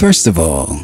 First of all,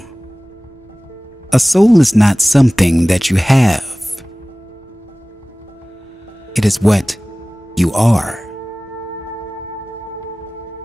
a soul is not something that you have. It is what you are.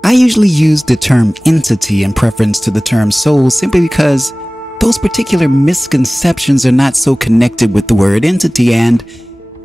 I usually use the term entity in preference to the term soul simply because those particular misconceptions are not so connected with the word entity and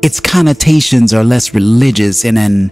its connotations are less religious in an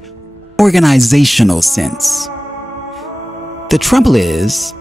organizational sense. The trouble is,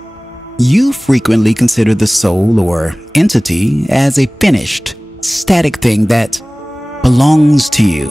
you frequently consider the soul or entity as a finished, static thing that belongs to you,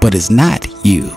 but is not you.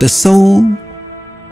The soul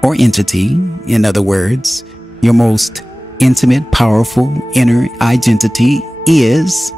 or entity, in other words, your most intimate, powerful inner identity is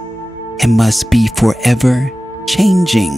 and must be forever changing.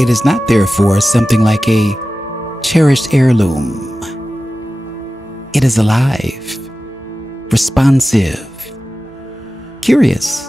It is not, therefore, something like a cherished heirloom it is alive, responsive, curious.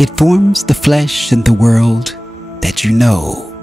It forms the flesh and the world that you know,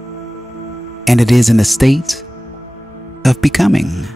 and it is in a state of becoming.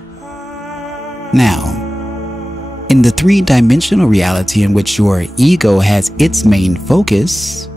Now, in the three dimensional reality in which your ego has its main focus,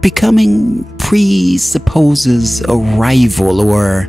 becoming presupposes arrival or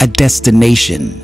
a destination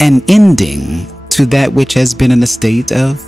an ending to that which has been in a state of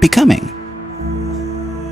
becoming.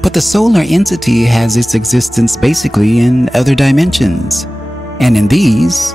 But the soul or entity has its existence basically in other dimensions, and in these,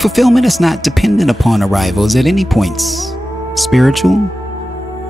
fulfillment is not dependent upon arrivals at any points, spiritual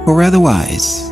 or otherwise.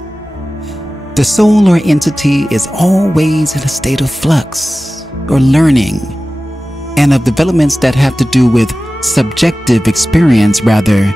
The soul or entity is always in a state of flux or learning and of developments that have to do with subjective experience rather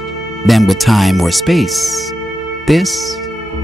than with time or space. This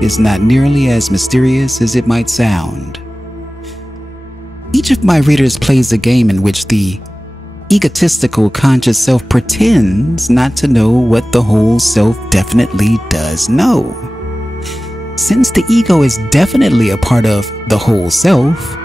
is not nearly as mysterious as it might sound. Each of my readers plays a game in which the egotistical conscious self pretends not to know what the whole self definitely does know. Since the ego is definitely a part of the whole self,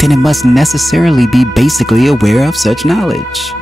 then it must necessarily be basically aware of such knowledge.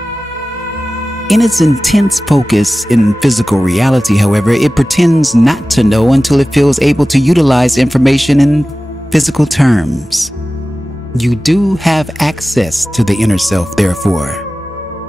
In its intense focus in physical reality, however, it pretends not to know until it feels able to utilize information in physical terms. You do have access to the inner self, therefore.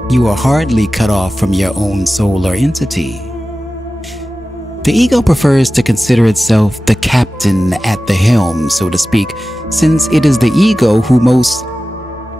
You are hardly cut off from your own soul or entity. The ego prefers to consider itself the captain at the helm, so to speak, since it is the ego who most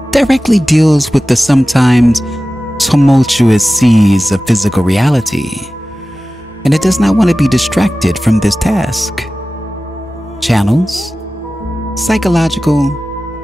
directly deals with the sometimes tumultuous seas of physical reality, and it does not want to be distracted from this task. Channels, psychological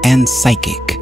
and psychic,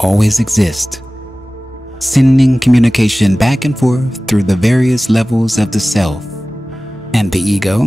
always exist, sending communication back and forth through the various levels of the self, and the ego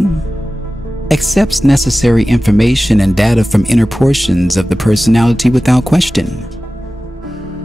accepts necessary information and data from inner portions of the personality without question.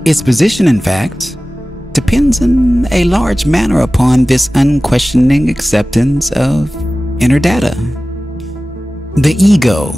Its position, in fact, depends in a large manner upon this unquestioning acceptance of inner data. The ego,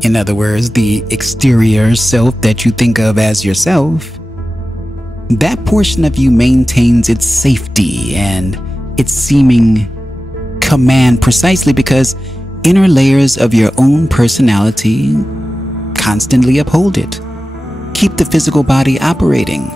in other words, the exterior self that you think of as yourself, that portion of you maintains its safety and its seeming command precisely because inner layers of your own personality constantly uphold it, keep the physical body operating,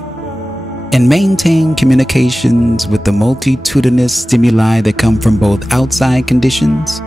and maintain communications with the multitudinous stimuli that come from both outside conditions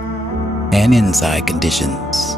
and inside conditions.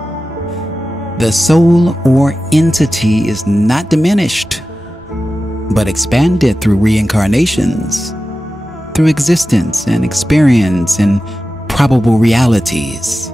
The soul or entity is not diminished, but expanded through reincarnations, through existence and experience and probable realities,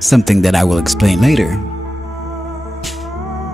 something that I will explain later.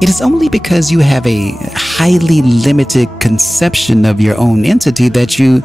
It is only because you have a highly limited conception of your own entity that you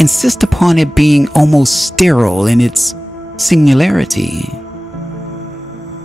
insist upon it being almost sterile in its singularity.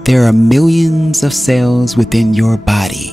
There are millions of cells within your body,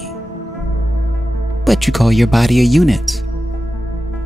but you call your body a unit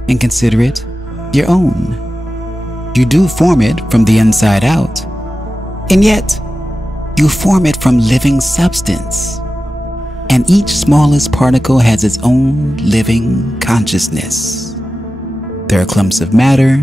and consider it your own. You do form it from the inside out, and yet you form it from living substance and each smallest particle has its own living consciousness. there are clumps of matter,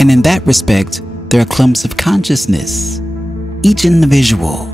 and in that respect, there are clumps of consciousness, each individual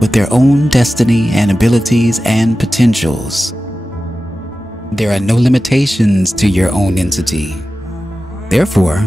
with their own destiny and abilities and potentials. There are no limitations to your own entity. Therefore,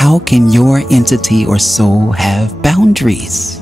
how can your entity or soul have boundaries?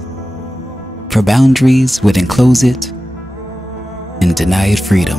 For boundaries would enclose it and deny it freedom.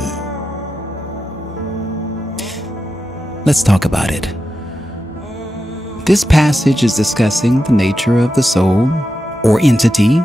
Let's talk about it. This passage is discussing the nature of the soul or entity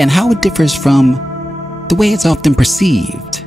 and how it differs from the way it's often perceived.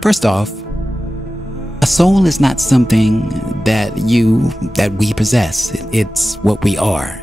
First off, a soul is not something that you, that we possess. It's what we are.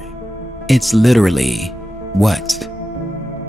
It's literally what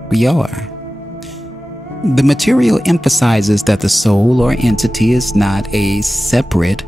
we are. The material emphasizes that the soul or entity is not a separate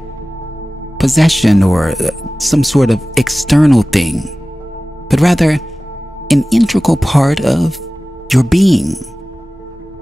possession or uh, some sort of external thing, but rather an integral part of your being.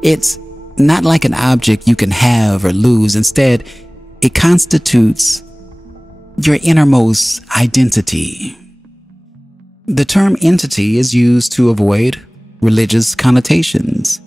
It's not like an object you can have or lose. Instead, it constitutes your innermost identity. The term entity is used to avoid religious connotations.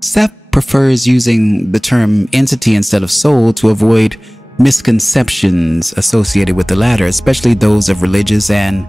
Seth prefers using the term entity instead of soul to avoid misconceptions associated with the latter, especially those of religious and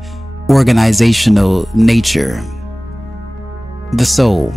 organizational nature. The soul.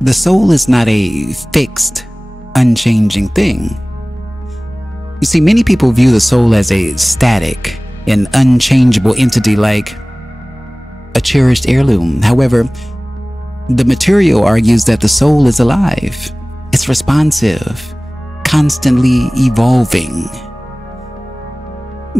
The soul is not a fixed, unchanging thing. You see, many people view the soul as a static an unchangeable entity like a cherished heirloom. However, the material argues that the soul is alive, it's responsive, constantly evolving.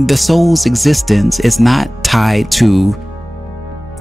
The soul's existence is not tied to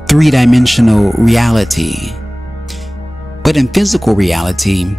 three-dimensional reality. But in physical reality,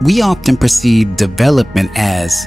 we often perceive development as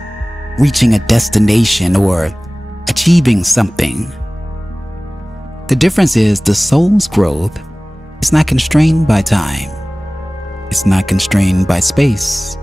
reaching a destination or achieving something. The difference is the soul's growth is not constrained by time. It's not constrained by space.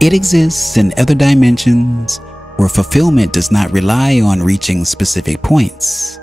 It exists in other dimensions where fulfillment does not rely on reaching specific points.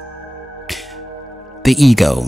The ego.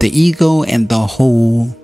The ego and the whole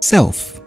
self.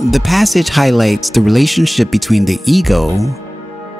The passage highlights the relationship between the ego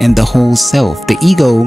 and the whole self. The ego,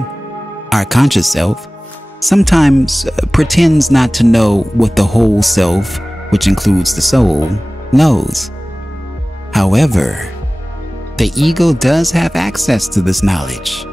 our conscious self, sometimes uh, pretends not to know what the whole self, which includes the soul, knows. However, the ego does have access to this knowledge,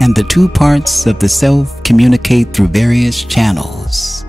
and the two parts of the self communicate through various channels.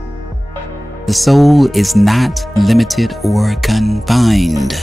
The soul is not limited or confined.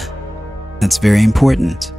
That's very important.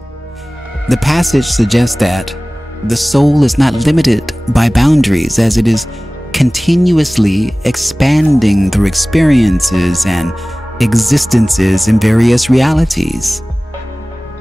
The passage suggests that the soul is not limited by boundaries as it is continuously expanding through experiences and existences in various realities.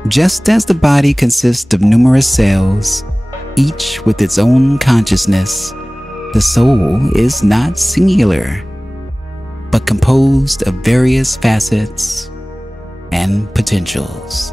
Just as the body consists of numerous cells, each with its own consciousness, the soul is not singular, but composed of various facets and potentials.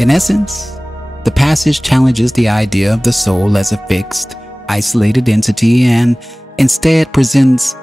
In essence, the passage challenges the idea of the soul as a fixed, isolated entity and instead presents,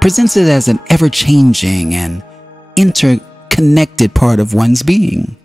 presents it as an ever-changing and interconnected part of one's being.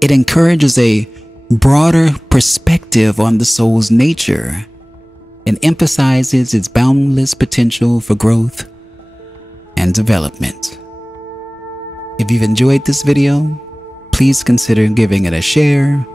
It encourages a broader perspective on the soul's nature and emphasizes its boundless potential for growth and development. If you've enjoyed this video, please consider giving it a share,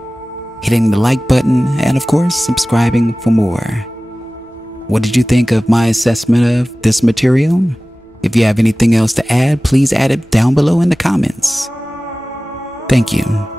hitting the like button, and of course, subscribing for more. What did you think of my assessment of this material? If you have anything else to add, please add it down below in the comments. Thank you.